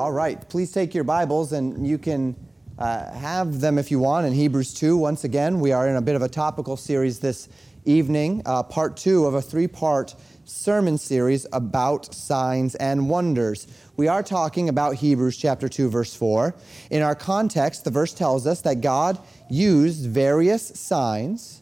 All right, please take your Bibles and you can uh, have them if you want in Hebrews 2. Once again, we are in a bit of a topical series this evening, uh, part two of a three part sermon series about signs and wonders. We are talking about Hebrews chapter 2, verse 4. In our context, the verse tells us that God used various signs,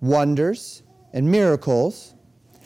wonders, and miracles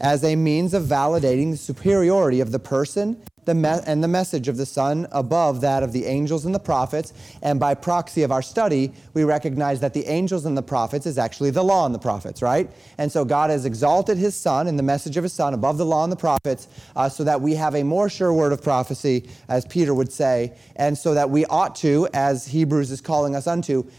as a means of validating the superiority of the person the me- and the message of the Son above that of the angels and the prophets. And by proxy of our study, we recognize that the angels and the prophets is actually the law and the prophets, right? And so God has exalted his Son and the message of his Son above the law and the prophets uh, so that we have a more sure word of prophecy, as Peter would say, and so that we ought to, as Hebrews is calling us unto,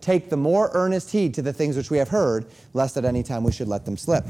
take the more earnest heed to the things which we have heard, lest at any time we should let them slip.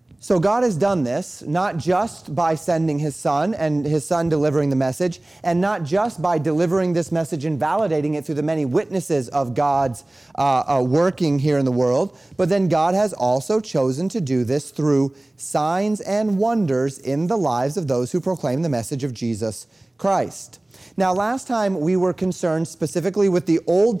So God has done this not just by sending his son and his son delivering the message, and not just by delivering this message and validating it through the many witnesses of God's uh, uh, working here in the world, but then God has also chosen to do this through signs and wonders in the lives of those who proclaim the message of Jesus Christ. Now, last time we were concerned specifically with the Old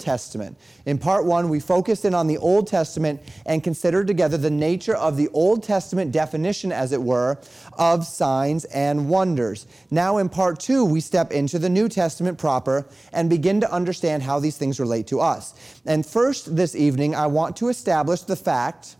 Testament. In part one, we focused in on the Old Testament and considered together the nature of the Old Testament definition, as it were, of signs and wonders. Now, in part two, we step into the New Testament proper and begin to understand how these things relate to us. And first, this evening, I want to establish the fact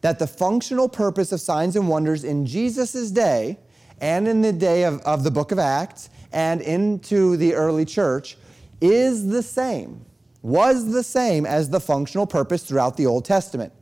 that the functional purpose of signs and wonders in Jesus' day and in the day of, of the book of Acts and into the early church is the same, was the same as the functional purpose throughout the Old Testament.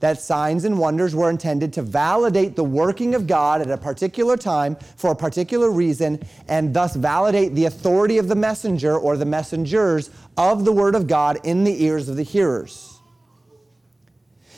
That signs and wonders were intended to validate the working of God at a particular time for a particular reason, and thus validate the authority of the messenger or the messengers of the Word of God in the ears of the hearers.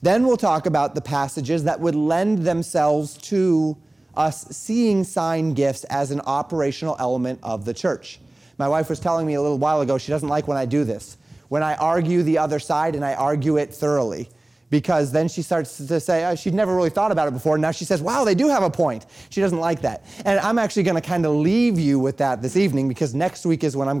Then we'll talk about the passages that would lend themselves to us seeing sign gifts as an operational element of the church. My wife was telling me a little while ago she doesn't like when I do this. When I argue the other side and I argue it thoroughly. Because then she starts to say, oh, she'd never really thought about it before. Now she says, wow, they do have a point. She doesn't like that. And I'm actually going to kind of leave you with that this evening because next week is when I'm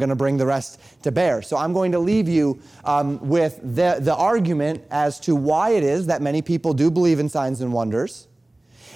going to bring the rest to bear. So I'm going to leave you um, with the, the argument as to why it is that many people do believe in signs and wonders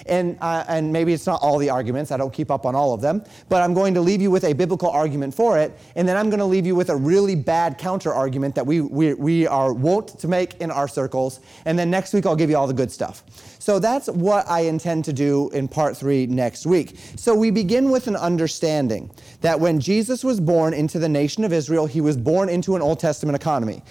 and, uh, and maybe it's not all the arguments, I don't keep up on all of them, but I'm going to leave you with a biblical argument for it, and then I'm going to leave you with a really bad counter argument that we, we, we are wont to make in our circles, and then next week I'll give you all the good stuff. So that's what I intend to do in part three next week. So we begin with an understanding that when Jesus was born into the nation of Israel, he was born into an Old Testament economy.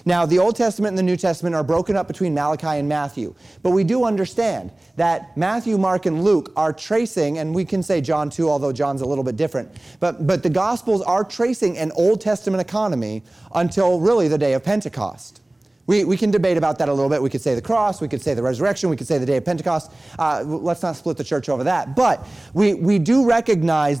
Now, the Old Testament and the New Testament are broken up between Malachi and Matthew, but we do understand that Matthew, Mark, and Luke are tracing, and we can say John too, although John's a little bit different, but, but the Gospels are tracing an Old Testament economy until really the day of Pentecost. We, we can debate about that a little bit. We could say the cross, we could say the resurrection, we could say the day of Pentecost. Uh, let's not split the church over that. But we, we do recognize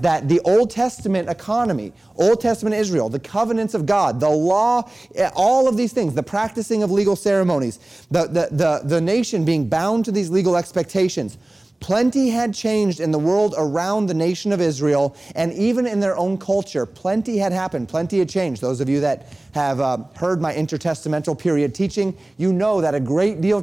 that the Old Testament economy, Old Testament Israel, the covenants of God, the law, eh, all of these things, the practicing of legal ceremonies, the, the, the, the nation being bound to these legal expectations, Plenty had changed in the world around the nation of Israel and even in their own culture. Plenty had happened. Plenty had changed. Those of you that have uh, heard my intertestamental period teaching, you know that a great deal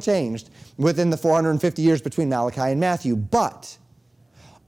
changed within the 450 years between Malachi and Matthew. But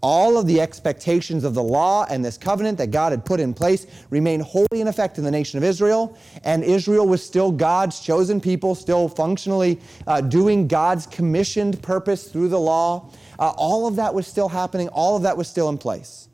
all of the expectations of the law and this covenant that God had put in place remained wholly in effect in the nation of Israel, and Israel was still God's chosen people, still functionally uh, doing God's commissioned purpose through the law. Uh, all of that was still happening, all of that was still in place.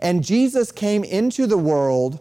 And Jesus came into the world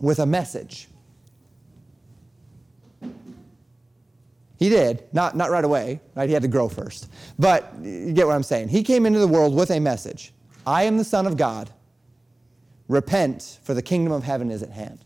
with a message. He did, not, not right away, right? He had to grow first. But you get what I'm saying. He came into the world with a message I am the Son of God. Repent, for the kingdom of heaven is at hand.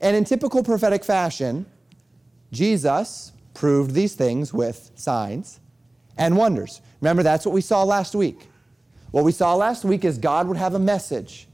And in typical prophetic fashion, Jesus proved these things with signs and wonders. Remember, that's what we saw last week. What we saw last week is God would have a message,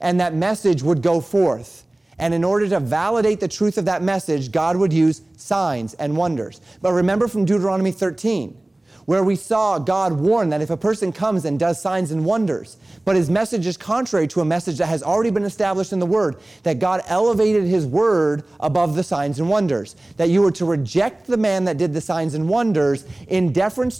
and that message would go forth. And in order to validate the truth of that message, God would use signs and wonders. But remember from Deuteronomy 13, where we saw God warn that if a person comes and does signs and wonders, but his message is contrary to a message that has already been established in the Word, that God elevated his Word above the signs and wonders. That you were to reject the man that did the signs and wonders in deference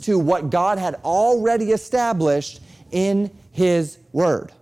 to what God had already established in his Word.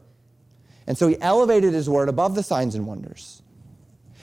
And so he elevated his Word above the signs and wonders.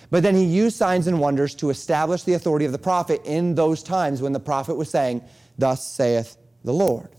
But then he used signs and wonders to establish the authority of the prophet in those times when the prophet was saying, Thus saith the Lord.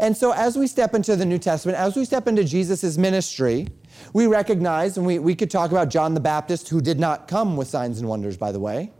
And so, as we step into the New Testament, as we step into Jesus' ministry, we recognize, and we, we could talk about John the Baptist, who did not come with signs and wonders, by the way.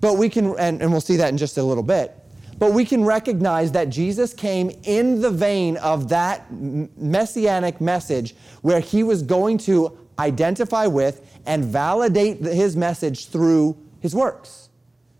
But we can, and, and we'll see that in just a little bit. But we can recognize that Jesus came in the vein of that messianic message where he was going to identify with and validate his message through his works,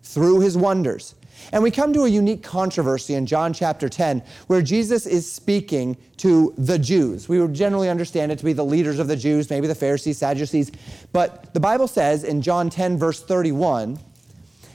through his wonders. And we come to a unique controversy in John chapter 10 where Jesus is speaking to the Jews. We would generally understand it to be the leaders of the Jews, maybe the Pharisees, Sadducees. But the Bible says in John 10, verse 31,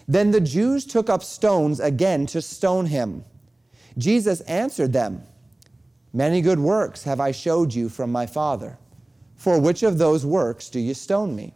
then the Jews took up stones again to stone him. Jesus answered them, Many good works have I showed you from my Father. For which of those works do you stone me?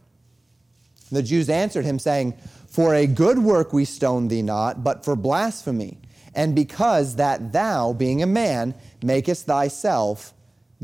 The Jews answered him, saying, For a good work we stone thee not, but for blasphemy, and because that thou, being a man, makest thyself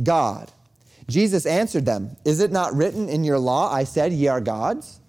God. Jesus answered them, Is it not written in your law, I said, Ye are gods?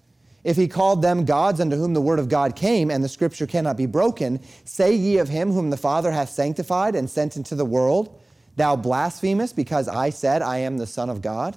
If he called them gods unto whom the word of God came, and the scripture cannot be broken, say ye of him whom the Father hath sanctified and sent into the world, Thou blasphemest because I said, I am the Son of God?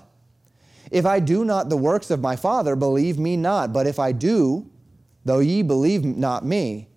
If I do not the works of my Father, believe me not. But if I do, though ye believe not me,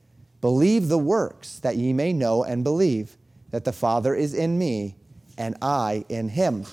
believe the works, that ye may know and believe that the Father is in me, and I in him.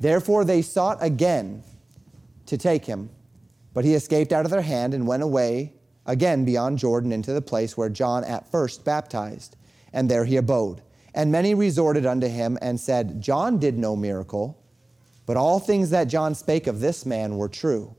Therefore they sought again to take him, but he escaped out of their hand and went away again beyond Jordan into the place where John at first baptized, and there he abode. And many resorted unto him and said, John did no miracle but all things that John spake of this man were true,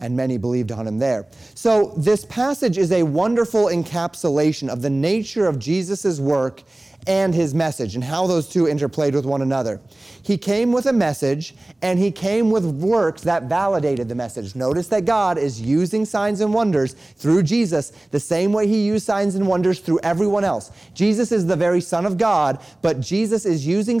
and many believed on him there. So, this passage is a wonderful encapsulation of the nature of Jesus' work and his message and how those two interplayed with one another. He came with a message and he came with works that validated the message. Notice that God is using signs and wonders through Jesus the same way he used signs and wonders through everyone else. Jesus is the very Son of God, but Jesus is using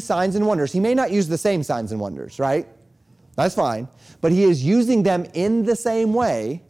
signs and wonders. He may not use the same signs and wonders, right? That's fine. But he is using them in the same way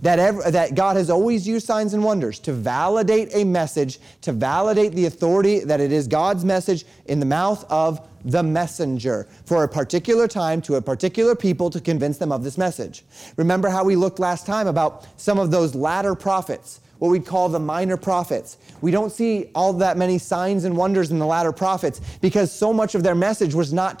that, ever, that God has always used signs and wonders to validate a message, to validate the authority that it is God's message in the mouth of the messenger for a particular time to a particular people to convince them of this message. Remember how we looked last time about some of those latter prophets, what we call the minor prophets. We don't see all that many signs and wonders in the latter prophets because so much of their message was not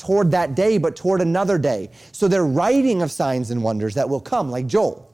toward that day, but toward another day. So they're writing of signs and wonders that will come, like Joel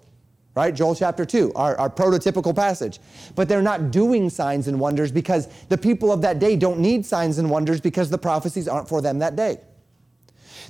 right? Joel chapter 2, our, our prototypical passage. But they're not doing signs and wonders because the people of that day don't need signs and wonders because the prophecies aren't for them that day.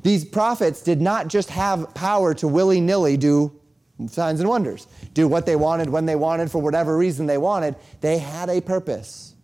These prophets did not just have power to willy nilly do signs and wonders, do what they wanted when they wanted for whatever reason they wanted. They had a purpose.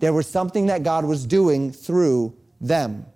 There was something that God was doing through them.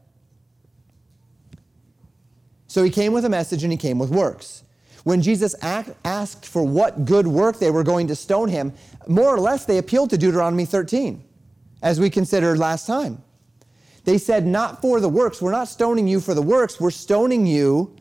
So he came with a message and he came with works. When Jesus asked for what good work they were going to stone him, more or less they appealed to Deuteronomy 13, as we considered last time. They said, Not for the works. We're not stoning you for the works. We're stoning you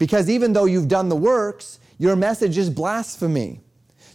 because even though you've done the works, your message is blasphemy.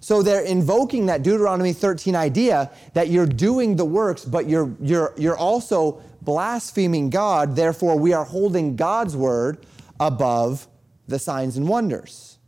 So they're invoking that Deuteronomy 13 idea that you're doing the works, but you're, you're, you're also blaspheming God. Therefore, we are holding God's word above the signs and wonders.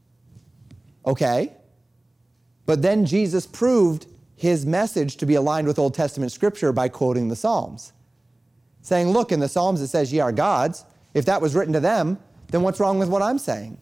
Okay? But then Jesus proved his message to be aligned with Old Testament scripture by quoting the Psalms. Saying, look, in the Psalms it says, ye are gods. If that was written to them, then what's wrong with what I'm saying?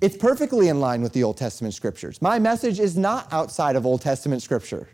It's perfectly in line with the Old Testament scriptures. My message is not outside of Old Testament scripture.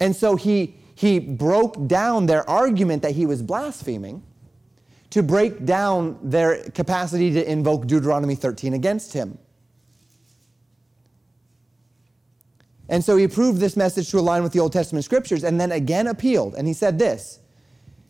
And so he, he broke down their argument that he was blaspheming to break down their capacity to invoke Deuteronomy 13 against him. And so he proved this message to align with the Old Testament scriptures and then again appealed. And he said this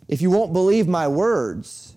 If you won't believe my words,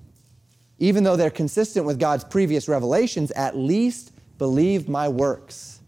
even though they're consistent with God's previous revelations, at least believe my works,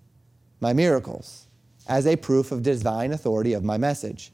my miracles, as a proof of divine authority of my message.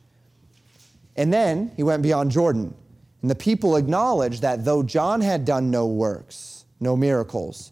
And then he went beyond Jordan. And the people acknowledged that though John had done no works, no miracles,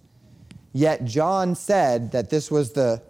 yet John said that this was the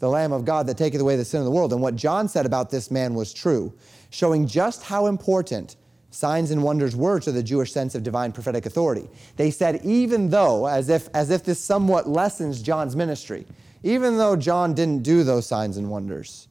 the Lamb of God that taketh away the sin of the world. And what John said about this man was true, showing just how important signs and wonders were to the Jewish sense of divine prophetic authority. They said, even though, as if, as if this somewhat lessens John's ministry, even though John didn't do those signs and wonders,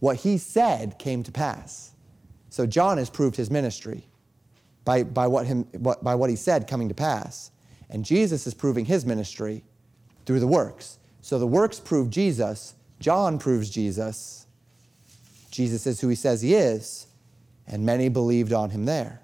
what he said came to pass. So John has proved his ministry by, by, what, him, by what he said coming to pass. And Jesus is proving his ministry through the works. So the works prove Jesus, John proves Jesus. Jesus is who he says he is, and many believed on him there.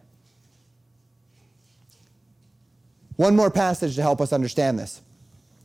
One more passage to help us understand this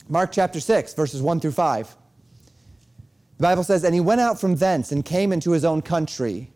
Mark chapter 6, verses 1 through 5. The Bible says, And he went out from thence and came into his own country,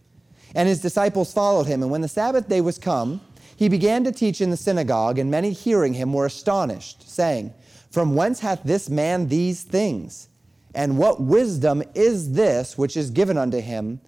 and his disciples followed him. And when the Sabbath day was come, he began to teach in the synagogue, and many hearing him were astonished, saying, from whence hath this man these things? And what wisdom is this which is given unto him,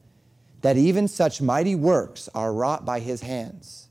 that even such mighty works are wrought by his hands?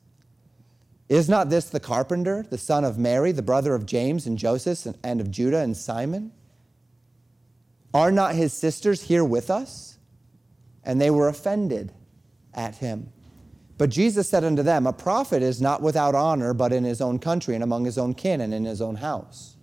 Is not this the carpenter, the son of Mary, the brother of James and Joseph, and of Judah and Simon? Are not his sisters here with us? And they were offended at him. But Jesus said unto them, A prophet is not without honor, but in his own country, and among his own kin, and in his own house.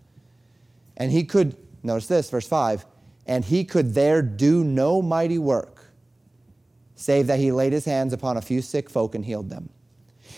And he could, notice this, verse 5, and he could there do no mighty work, save that he laid his hands upon a few sick folk and healed them.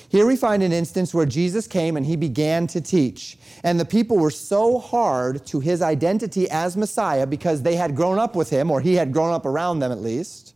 Here we find an instance where Jesus came and he began to teach. And the people were so hard to his identity as Messiah because they had grown up with him, or he had grown up around them at least.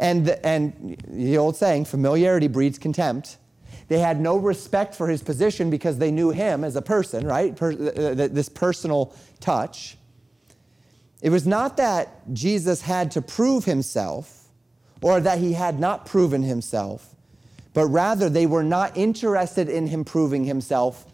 And, and the old saying, familiarity breeds contempt. They had no respect for his position because they knew him as a person, right? Per, this personal touch. It was not that Jesus had to prove himself or that he had not proven himself, but rather they were not interested in him proving himself.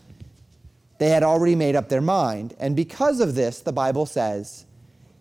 They had already made up their mind. And because of this, the Bible says,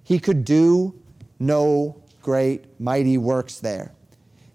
he could do no great, mighty works there.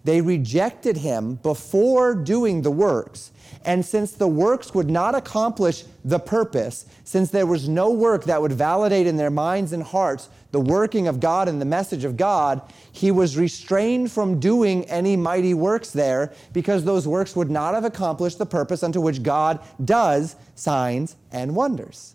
They rejected him before doing the works. And since the works would not accomplish the purpose, since there was no work that would validate in their minds and hearts the working of God and the message of God, he was restrained from doing any mighty works there because those works would not have accomplished the purpose unto which God does signs and wonders.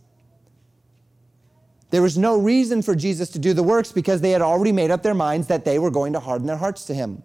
There was no reason for Jesus to do the works because they had already made up their minds that they were going to harden their hearts to him.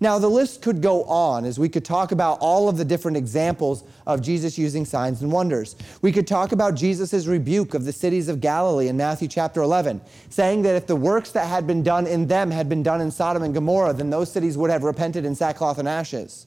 Now, the list could go on as we could talk about all of the different examples of Jesus using signs and wonders. We could talk about Jesus' rebuke of the cities of Galilee in Matthew chapter 11, saying that if the works that had been done in them had been done in Sodom and Gomorrah, then those cities would have repented in sackcloth and ashes.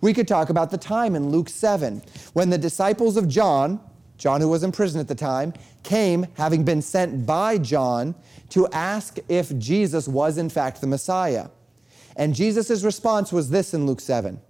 We could talk about the time in Luke 7 when the disciples of John, John who was in prison at the time, came, having been sent by John, to ask if Jesus was in fact the Messiah. And Jesus' response was this in Luke 7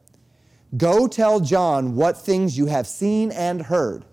Go tell John what things you have seen and heard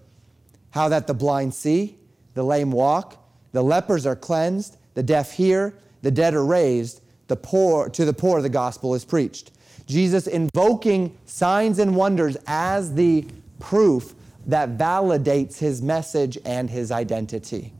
how that the blind see, the lame walk, the lepers are cleansed, the deaf hear, the dead are raised, the poor to the poor the gospel is preached. Jesus invoking signs and wonders as the proof that validates his message and his identity.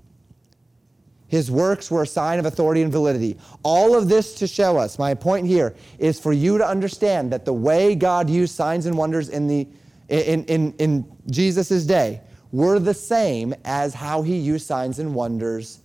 His works were a sign of authority and validity. All of this to show us, my point here is for you to understand that the way God used signs and wonders in, the, in, in, in Jesus' day were the same as how he used signs and wonders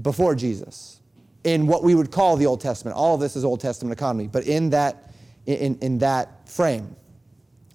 before Jesus in what we would call the Old Testament. All of this is Old Testament economy, but in that, in, in that frame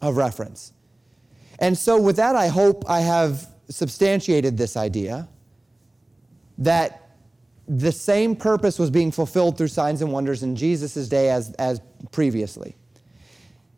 of reference. And so, with that, I hope I have substantiated this idea that the same purpose was being fulfilled through signs and wonders in Jesus' day as, as previously.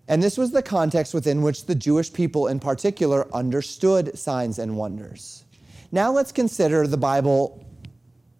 And this was the context within which the Jewish people in particular understood signs and wonders. Now let's consider the Bible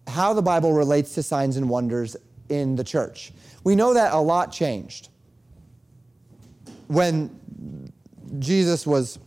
how the Bible relates to signs and wonders in the church. We know that a lot changed. When Jesus was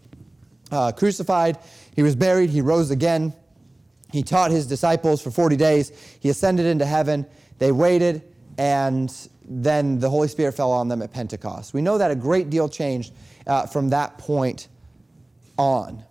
uh, crucified, he was buried, he rose again. He taught his disciples for 40 days. He ascended into heaven. They waited, and then the Holy Spirit fell on them at Pentecost. We know that a great deal changed uh, from that point on.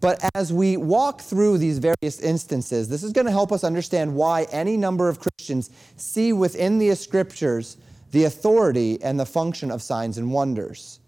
But as we walk through these various instances, this is going to help us understand why any number of Christians see within the scriptures the authority and the function of signs and wonders.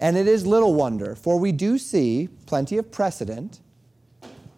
And it is little wonder, for we do see plenty of precedent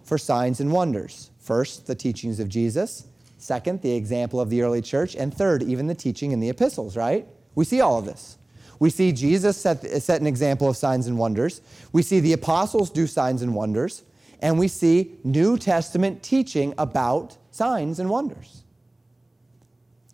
for signs and wonders. First, the teachings of Jesus. Second, the example of the early church. And third, even the teaching in the epistles, right? We see all of this. We see Jesus set, set an example of signs and wonders. We see the apostles do signs and wonders. And we see New Testament teaching about signs and wonders.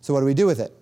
So, what do we do with it?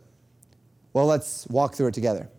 Well, let's walk through it together.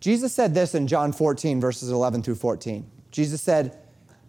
Jesus said this in John 14, verses 11 through 14. Jesus said,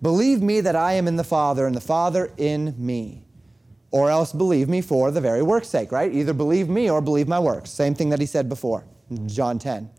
Believe me that I am in the Father, and the Father in me. Or else believe me for the very work's sake, right? Either believe me or believe my works. Same thing that he said before, John 10.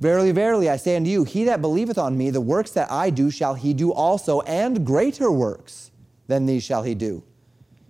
Verily, verily, I say unto you, he that believeth on me, the works that I do shall he do also, and greater works than these shall he do.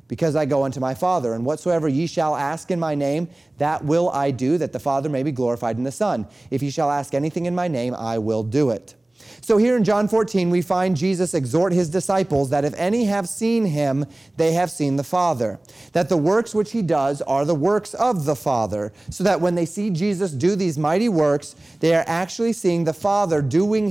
Because I go unto my Father, and whatsoever ye shall ask in my name, that will I do, that the Father may be glorified in the Son. If ye shall ask anything in my name, I will do it. So here in John 14, we find Jesus exhort his disciples that if any have seen him, they have seen the Father. That the works which he does are the works of the Father. So that when they see Jesus do these mighty works, they are actually seeing the Father doing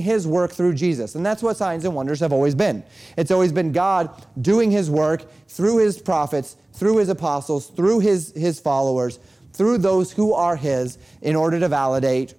his work through Jesus. And that's what signs and wonders have always been. It's always been God doing his work through his prophets, through his apostles, through his, his followers, through those who are his, in order to validate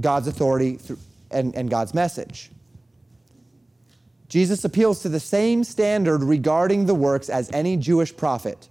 God's authority through and, and God's message. Jesus appeals to the same standard regarding the works as any Jewish prophet.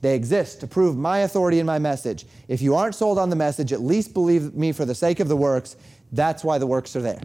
They exist to prove my authority and my message. If you aren't sold on the message, at least believe me for the sake of the works. That's why the works are there.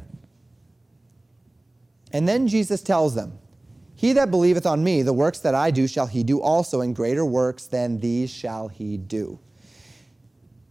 And then Jesus tells them, He that believeth on me, the works that I do shall he do also, and greater works than these shall he do.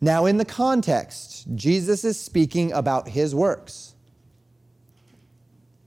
Now, in the context, Jesus is speaking about his works.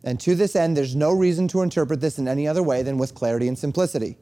And to this end, there's no reason to interpret this in any other way than with clarity and simplicity.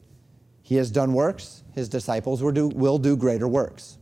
He has done works, his disciples will do, will do greater works.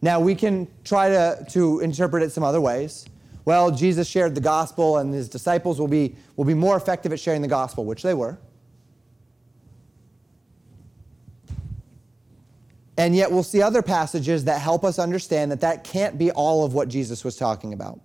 Now, we can try to, to interpret it some other ways. Well, Jesus shared the gospel, and his disciples will be, will be more effective at sharing the gospel, which they were. And yet, we'll see other passages that help us understand that that can't be all of what Jesus was talking about.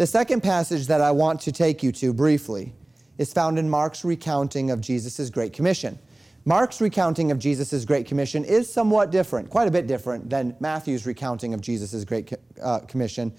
The second passage that I want to take you to briefly is found in Mark's recounting of Jesus' Great Commission. Mark's recounting of Jesus' Great Commission is somewhat different, quite a bit different than Matthew's recounting of Jesus' Great uh, Commission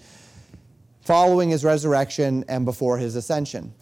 following his resurrection and before his ascension.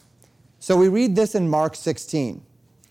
So we read this in Mark 16,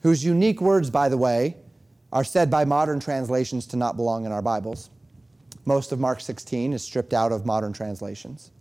whose unique words, by the way, are said by modern translations to not belong in our Bibles. Most of Mark 16 is stripped out of modern translations.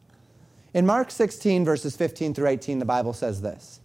In Mark 16, verses 15 through 18, the Bible says this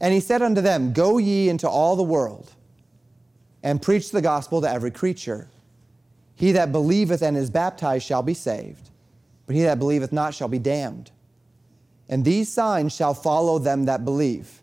And he said unto them, Go ye into all the world and preach the gospel to every creature. He that believeth and is baptized shall be saved, but he that believeth not shall be damned. And these signs shall follow them that believe.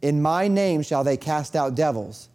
In my name shall they cast out devils.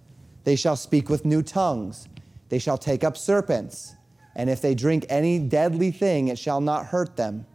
They shall speak with new tongues. They shall take up serpents and if they drink any deadly thing, it shall not hurt them.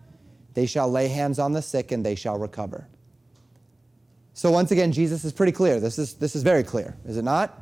They shall lay hands on the sick, and they shall recover. So, once again, Jesus is pretty clear. This is, this is very clear, is it not?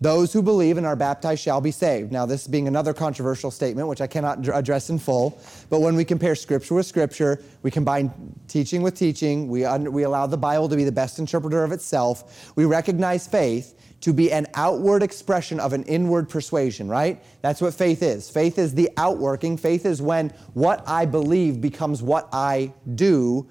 Those who believe and are baptized shall be saved. Now, this being another controversial statement, which I cannot address in full, but when we compare Scripture with Scripture, we combine teaching with teaching, we, un- we allow the Bible to be the best interpreter of itself, we recognize faith, to be an outward expression of an inward persuasion, right? That's what faith is. Faith is the outworking. Faith is when what I believe becomes what I do.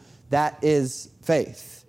That is faith.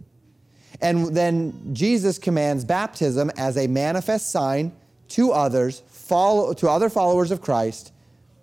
And then Jesus commands baptism as a manifest sign to others, follow, to other followers of Christ,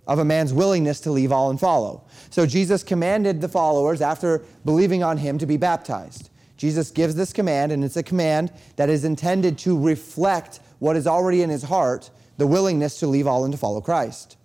of a man's willingness to leave all and follow. So Jesus commanded the followers, after believing on him, to be baptized. Jesus gives this command, and it's a command that is intended to reflect what is already in his heart the willingness to leave all and to follow Christ.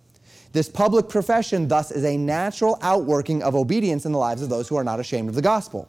This public profession, thus, is a natural outworking of obedience in the lives of those who are not ashamed of the gospel.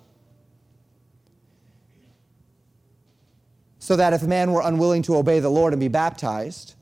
So that if a man were unwilling to obey the Lord and be baptized,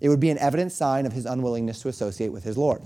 it would be an evident sign of his unwillingness to associate with his Lord,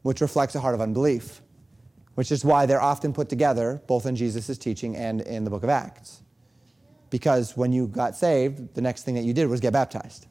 which reflects a heart of unbelief, which is why they're often put together, both in Jesus' teaching and in the book of Acts. Because when you got saved, the next thing that you did was get baptized.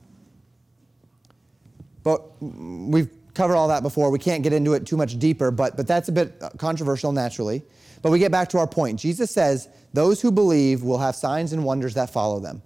But we've covered all that before. We can't get into it too much deeper, but, but that's a bit controversial naturally. But we get back to our point. Jesus says, Those who believe will have signs and wonders that follow them.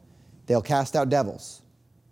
They'll cast out devils,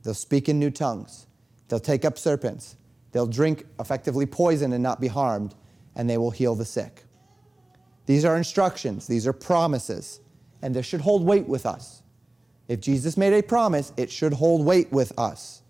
they'll speak in new tongues, they'll take up serpents, they'll drink effectively poison and not be harmed, and they will heal the sick. These are instructions, these are promises, and this should hold weight with us. If Jesus made a promise, it should hold weight with us.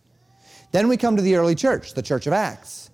Then we come to the early church, the church of Acts.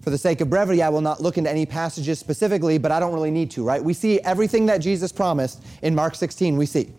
For the sake of brevity, I will not look into any passages specifically, but I don't really need to, right? We see everything that Jesus promised in Mark 16, we see.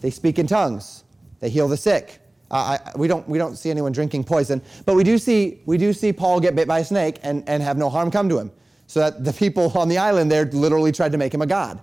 They speak in tongues, they heal the sick. Uh, I, we, don't, we don't see anyone drinking poison, but we do see, we do see Paul get bit by a snake and, and have no harm come to him. So that the people on the island there literally tried to make him a god.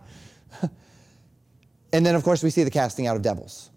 and then, of course, we see the casting out of devils.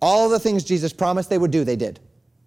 All the things Jesus promised they would do, they did.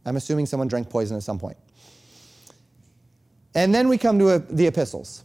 I'm assuming someone drank poison at some point. And then we come to a, the epistles,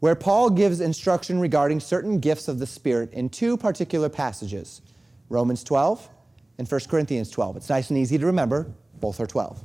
where Paul gives instruction regarding certain gifts of the Spirit in two particular passages Romans 12 and 1 Corinthians 12. It's nice and easy to remember, both are 12.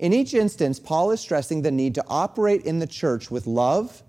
In each instance, Paul is stressing the need to operate in the church with love,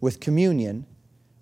with communion,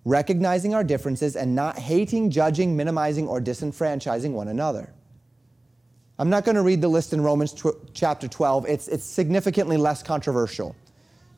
recognizing our differences, and not hating, judging, minimizing, or disenfranchising one another. I'm not going to read the list in Romans tw- chapter 12. It's, it's significantly less controversial.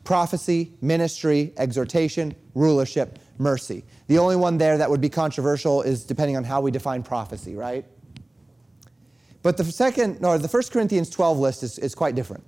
Prophecy, ministry, exhortation, rulership, mercy. The only one there that would be controversial is depending on how we define prophecy, right? But the second, or the 1 Corinthians 12 list is, is quite different.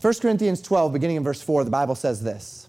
1 Corinthians 12, beginning in verse 4, the Bible says this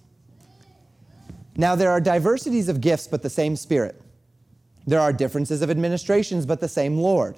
Now there are diversities of gifts, but the same Spirit. There are differences of administrations, but the same Lord.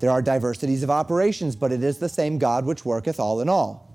There are diversities of operations, but it is the same God which worketh all in all.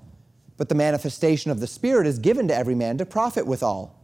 But the manifestation of the Spirit is given to every man to profit withal.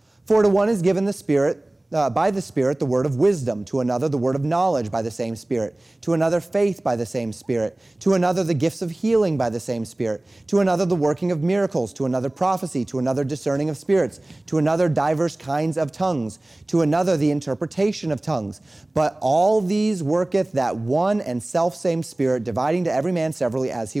For to one is given the Spirit uh, by the Spirit the word of wisdom, to another the word of knowledge by the same Spirit, to another faith by the same Spirit, to another the gifts of healing by the same Spirit, to another the working of miracles, to another prophecy, to another discerning of spirits, to another divers kinds of tongues, to another the interpretation of tongues. But all these worketh that one and selfsame Spirit, dividing to every man severally as he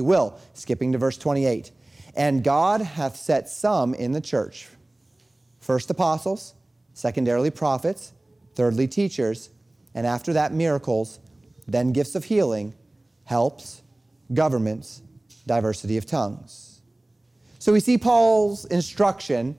will. Skipping to verse 28. And God hath set some in the church, first apostles, secondarily prophets, thirdly teachers, and after that miracles, then gifts of healing, helps, governments, diversity of tongues. So we see Paul's instruction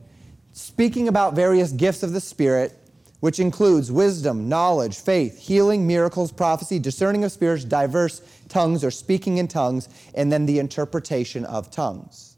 speaking about various gifts of the Spirit, which includes wisdom, knowledge, faith, healing, miracles, prophecy, discerning of spirits, diverse tongues or speaking in tongues, and then the interpretation of tongues.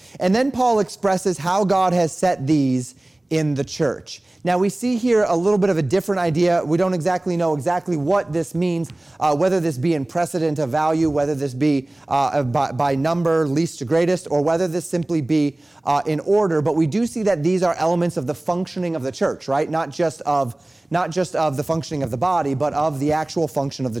And then Paul expresses how God has set these in the church. Now, we see here a little bit of a different idea. We don't exactly know exactly what this means, uh, whether this be in precedent of value, whether this be uh, by, by, number, least to greatest, or whether this simply be uh, in order. But we do see that these are elements of the functioning of the church, right? Not just of not just of the functioning of the body, but of the actual function of the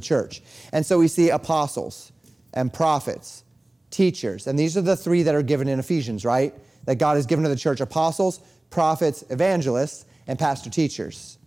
church. And so we see apostles and prophets, teachers, and these are the three that are given in Ephesians, right? That God has given to the church apostles, prophets, evangelists, and pastor teachers.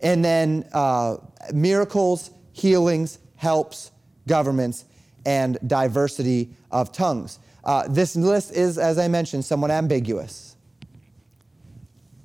And then uh, miracles, healings, helps, governments, and diversity of tongues. Uh, this list is, as I mentioned, somewhat ambiguous.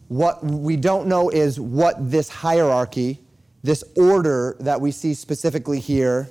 What we don't know is what this hierarchy, this order that we see specifically here,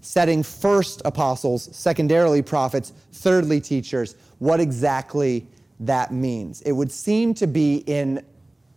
setting first apostles, secondarily prophets, thirdly teachers, what exactly that means. It would seem to be in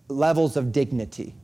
levels of dignity.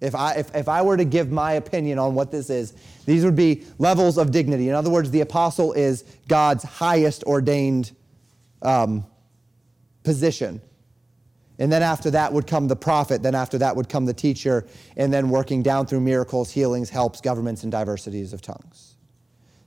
If I, if, if I were to give my opinion on what this is, these would be levels of dignity. In other words, the apostle is God's highest ordained um, position. And then after that would come the prophet. Then after that would come the teacher. And then working down through miracles, healings, helps, governments, and diversities of tongues.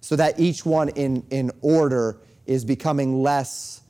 So that each one in, in order is becoming less,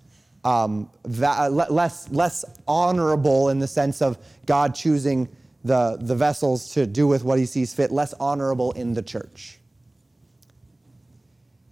um, va- less, less honorable in the sense of God choosing the, the vessels to do with what he sees fit, less honorable in the church.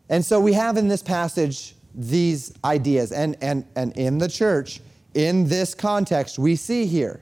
And so we have in this passage these ideas. And, and, and in the church, in this context, we see here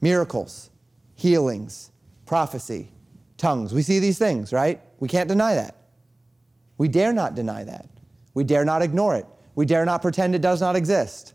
miracles, healings, prophecy, tongues. We see these things, right? We can't deny that. We dare not deny that. We dare not ignore it. We dare not pretend it does not exist.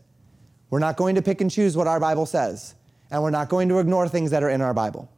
We're not going to pick and choose what our Bible says, and we're not going to ignore things that are in our Bible.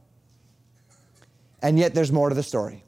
And yet, there's more to the story.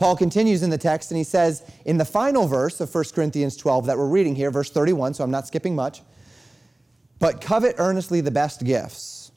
Paul continues in the text and he says in the final verse of 1 Corinthians 12 that we're reading here, verse 31, so I'm not skipping much, but covet earnestly the best gifts,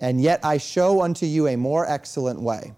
and yet I show unto you a more excellent way.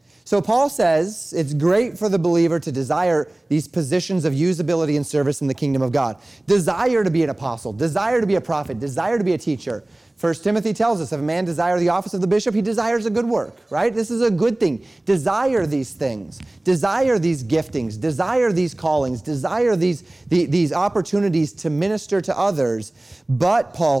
So Paul says it's great for the believer to desire these positions of usability and service in the kingdom of God. Desire to be an apostle, desire to be a prophet, desire to be a teacher, First Timothy tells us if a man desire the office of the bishop, he desires a good work, right? This is a good thing. Desire these things. Desire these giftings. Desire these callings. Desire these, the, these opportunities to minister to others. But, Paul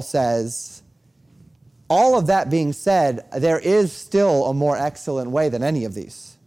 says, all of that being said, there is still a more excellent way than any of these.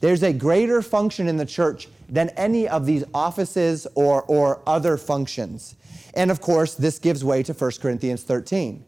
There's a greater function in the church than any of these offices or, or other functions. And of course, this gives way to 1 Corinthians 13,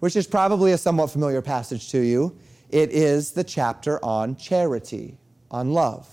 which is probably a somewhat familiar passage to you. It is the chapter on charity, on love.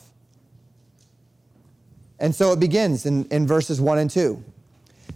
And so it begins in, in verses 1 and 2.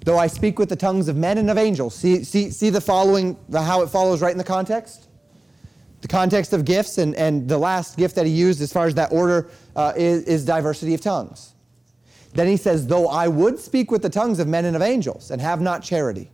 Though I speak with the tongues of men and of angels. See, see, see the following, the, how it follows right in the context? The context of gifts, and, and the last gift that he used as far as that order uh, is, is diversity of tongues. Then he says, Though I would speak with the tongues of men and of angels and have not charity,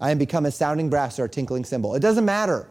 I am become a sounding brass or a tinkling cymbal. It doesn't matter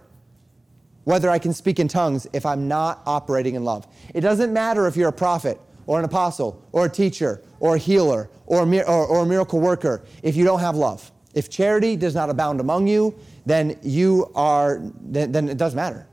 whether I can speak in tongues if I'm not operating in love. It doesn't matter if you're a prophet or an apostle or a teacher or a healer or a, or, or a miracle worker if you don't have love. If charity does not abound among you, then you are, then, then it doesn't matter.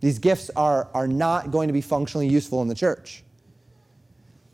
These gifts are, are not going to be functionally useful in the church.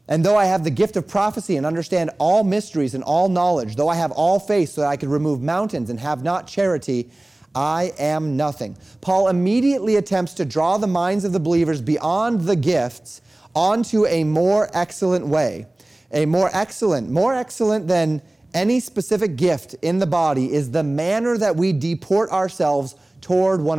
And though I have the gift of prophecy and understand all mysteries and all knowledge, though I have all faith so that I could remove mountains and have not charity, I am nothing. Paul immediately attempts to draw the minds of the believers beyond the gifts onto a more excellent way. A more excellent, more excellent than any specific gift in the body is the manner that we deport ourselves toward one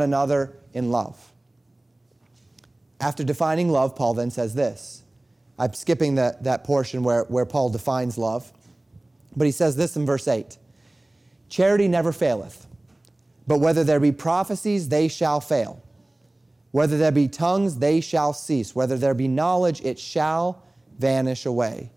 another in love. After defining love, Paul then says this I'm skipping that, that portion where, where Paul defines love. But he says this in verse 8 Charity never faileth, but whether there be prophecies, they shall fail. Whether there be tongues, they shall cease. Whether there be knowledge, it shall vanish away.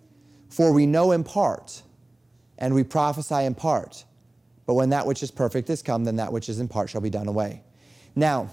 For we know in part, and we prophesy in part. But when that which is perfect is come, then that which is in part shall be done away. Now,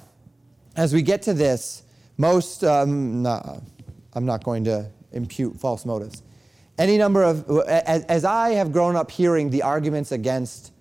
as we get to this, most, um, I'm not going to impute false motives. Any number of, as, as I have grown up hearing the arguments against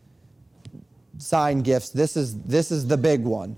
sign gifts, this is, this is the big one.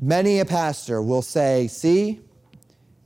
Many a pastor will say, See,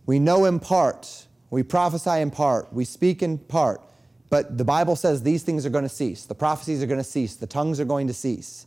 we know in part, we prophesy in part, we speak in part, but the Bible says these things are going to cease. The prophecies are going to cease. The tongues are going to cease.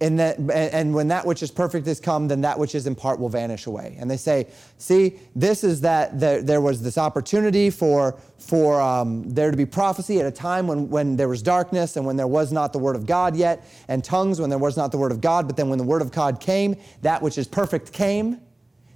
And, that, and when that which is perfect is come, then that which is in part will vanish away. And they say, see, this is that there, there was this opportunity for, for um, there to be prophecy at a time when, when there was darkness and when there was not the word of God yet, and tongues when there was not the word of God. But then when the word of God came, that which is perfect came,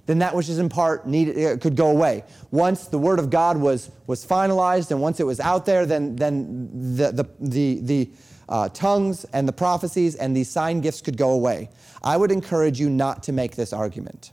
then that which is in part needed, uh, could go away. Once the word of God was, was finalized and once it was out there, then, then the, the, the, the uh, tongues and the prophecies and these sign gifts could go away. I would encourage you not to make this argument.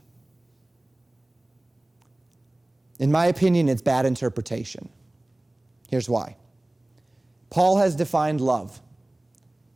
In my opinion, it's bad interpretation. Here's why Paul has defined love,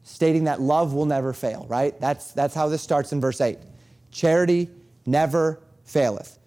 stating that love will never fail, right? That's, that's how this starts in verse 8. Charity never faileth.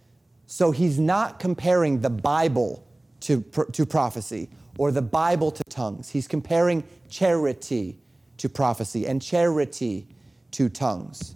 So he's not comparing the Bible to, to prophecy or the Bible to tongues. He's comparing charity to prophecy and charity to tongues.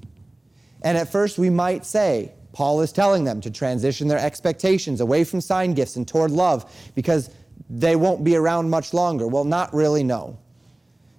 And at first, we might say, Paul is telling them to transition their expectations away from sign gifts and toward love because they won't be around much longer. Well, not really, no.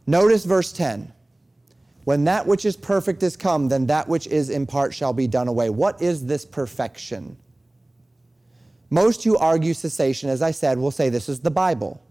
Notice verse 10. When that which is perfect is come, then that which is in part shall be done away. What is this perfection? Most who argue cessation, as I said, will say this is the Bible.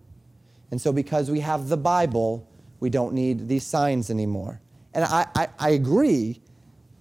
And so, because we have the Bible, we don't need these signs anymore. And I, I, I agree,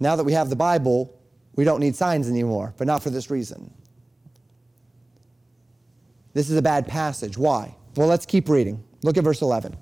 now that we have the Bible, we don't need signs anymore, but not for this reason. This is a bad passage. Why? Well, let's keep reading. Look at verse 11.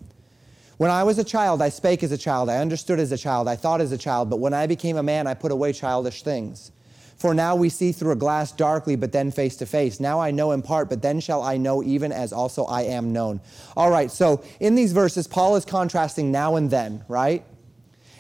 When I was a child, I spake as a child, I understood as a child, I thought as a child, but when I became a man, I put away childish things. For now we see through a glass darkly, but then face to face. Now I know in part, but then shall I know even as also I am known. All right, so in these verses, Paul is contrasting now and then, right?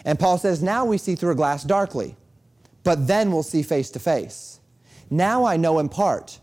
And Paul says, Now we see through a glass darkly, but then we'll see face to face. Now I know in part,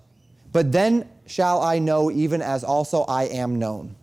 but then shall I know even as also I am known.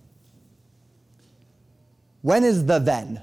When is the then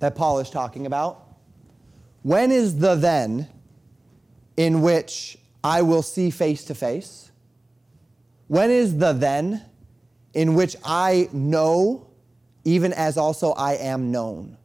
that Paul is talking about? When is the then in which I will see face to face? When is the then in which I know, even as also I am known?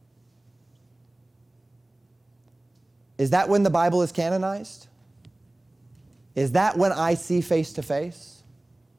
Is that when the Bible is canonized? Is that when I see face to face?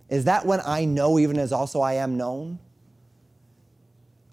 Is that when I know, even as also I am known?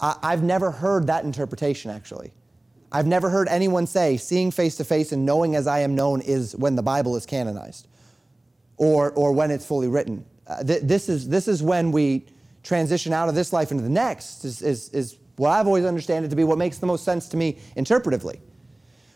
I, have never heard that interpretation, actually. I've never heard anyone say seeing face to face and knowing as I am known is when the Bible is canonized or, or when it's fully written. Uh, th- this, is, this is when we transition out of this life into the next, is, is, is what I've always understood it to be what makes the most sense to me interpretively.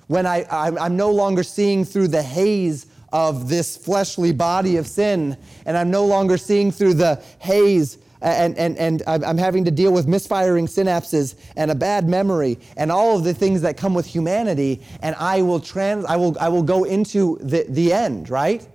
When I, I'm, I'm no longer seeing through the haze of this fleshly body of sin, and I'm no longer seeing through the haze and, and, and I'm having to deal with misfiring synapses and a bad memory and all of the things that come with humanity, and I will, trans, I will, I will go into the, the end, right?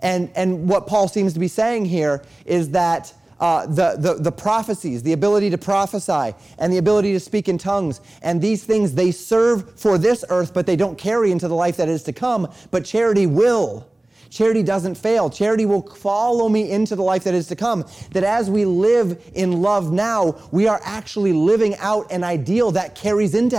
And, and what Paul seems to be saying here is that uh, the, the, the prophecies, the ability to prophesy, and the ability to speak in tongues. And these things, they serve for this earth, but they don't carry into the life that is to come. But charity will. Charity doesn't fail. Charity will follow me into the life that is to come. That as we live in love now, we are actually living out an ideal that carries into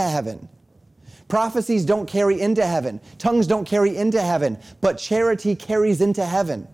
heaven. Prophecies don't carry into heaven, tongues don't carry into heaven, but charity carries into heaven.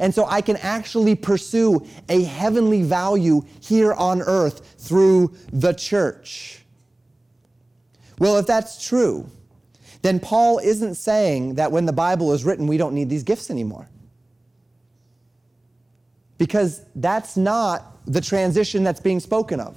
And so I can actually pursue a heavenly value here on earth through the church. Well, if that's true, then Paul isn't saying that when the Bible is written, we don't need these gifts anymore. Because that's not the transition that's being spoken of.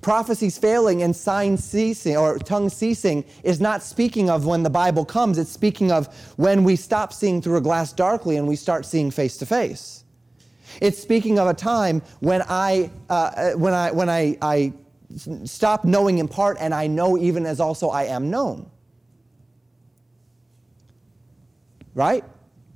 Prophecies failing and signs ceasing or tongue ceasing is not speaking of when the Bible comes, it's speaking of when we stop seeing through a glass darkly and we start seeing face to face. It's speaking of a time when I, uh, when I, when I, I stop knowing in part and I know even as also I am known. Right?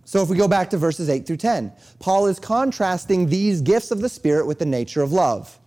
So if we go back to verses 8 through 10, Paul is contrasting these gifts of the Spirit with the nature of love.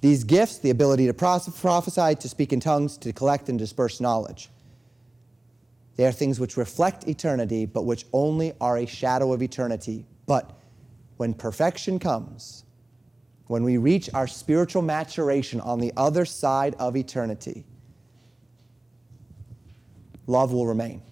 These gifts, the ability to prophesy, to speak in tongues, to collect and disperse knowledge. They are things which reflect eternity, but which only are a shadow of eternity. But when perfection comes, when we reach our spiritual maturation on the other side of eternity, love will remain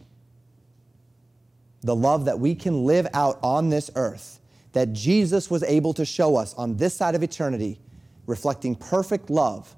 the love that we can live out on this earth, that Jesus was able to show us on this side of eternity, reflecting perfect love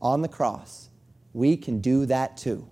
on the cross, we can do that too.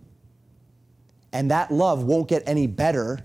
And that love won't get any better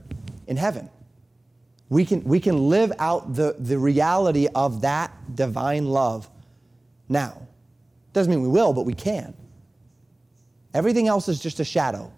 in heaven. We can, we can live out the, the reality of that divine love now. Doesn't mean we will, but we can. Everything else is just a shadow.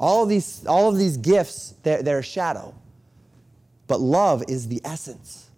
All of these, all of these gifts, they're, they're a shadow. But love is the essence.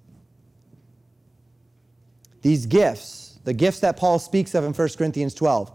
These gifts, the gifts that Paul speaks of in 1 Corinthians 12,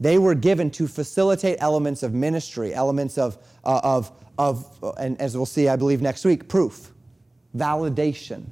they were given to facilitate elements of ministry, elements of, uh, of, of and as we'll see, I believe, next week, proof, validation.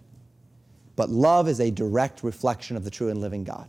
But love is a direct reflection of the true and living God.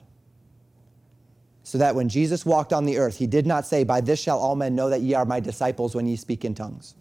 So that when Jesus walked on the earth, he did not say, By this shall all men know that ye are my disciples when ye speak in tongues.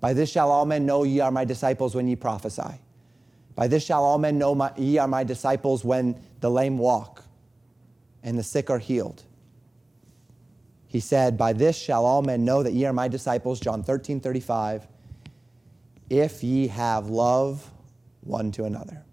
By this shall all men know ye are my disciples when ye prophesy. By this shall all men know my, ye are my disciples when the lame walk and the sick are healed. He said, By this shall all men know that ye are my disciples, John 13, 35, if ye have love one to another.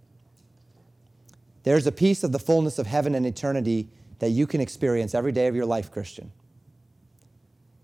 There's a piece of the fullness of heaven and eternity that you can experience every day of your life, Christian.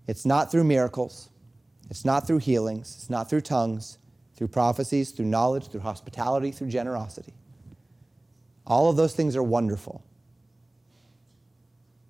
It's not through miracles, it's not through healings, it's not through tongues, through prophecies, through knowledge, through hospitality, through generosity. All of those things are wonderful.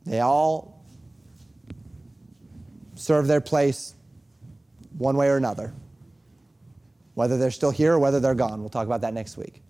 They all serve their place one way or another, whether they're still here or whether they're gone. We'll talk about that next week.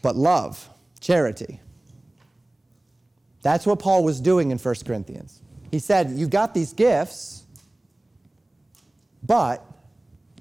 But love, charity, that's what Paul was doing in 1 Corinthians. He said, You got these gifts, but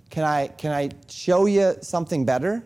can I, can I show you something better?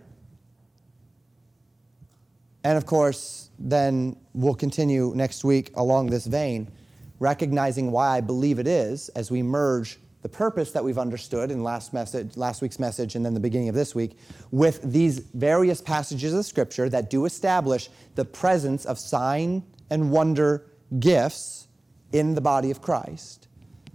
And of course, then we'll continue next week along this vein recognizing why I believe it is as we merge the purpose that we've understood in last message, last week's message, and then the beginning of this week, with these various passages of Scripture that do establish the presence of sign and wonder gifts in the body of Christ.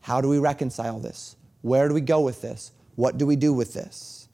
How do we reconcile this? Where do we go with this? What do we do with this?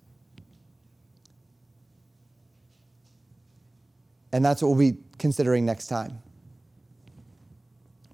And that's what we'll be considering next time.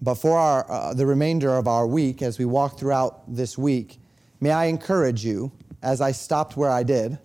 But for our, uh, the remainder of our week, as we walk throughout this week, may I encourage you, as I stopped where I did,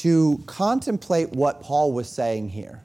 to contemplate what Paul was saying here.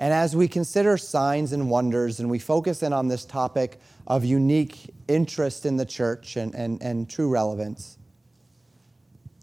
And as we consider signs and wonders and we focus in on this topic of unique interest in the church and, and, and true relevance,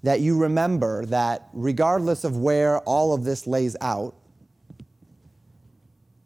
that you remember that regardless of where all of this lays out,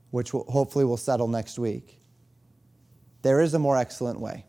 which will, hopefully will settle next week, there is a more excellent way.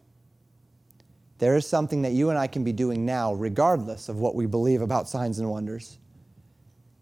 There is something that you and I can be doing now, regardless of what we believe about signs and wonders,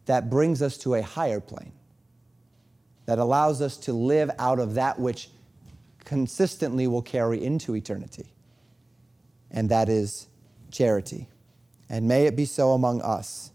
that brings us to a higher plane, that allows us to live out of that which consistently will carry into eternity, and that is charity. And may it be so among us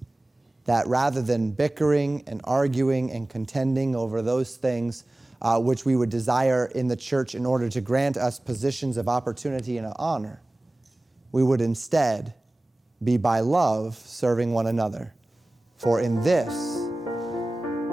that rather than bickering and arguing and contending over those things uh, which we would desire in the church in order to grant us positions of opportunity and honor, we would instead be by love serving one another. For in this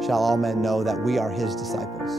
shall all men know that we are his disciples.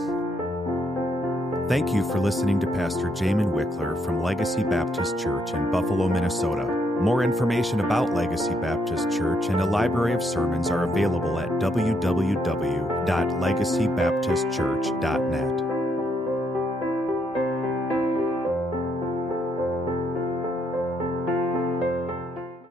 Thank you for listening to Pastor Jamin Wickler from Legacy Baptist Church in Buffalo, Minnesota. More information about Legacy Baptist Church and a library of sermons are available at www.legacybaptistchurch.net.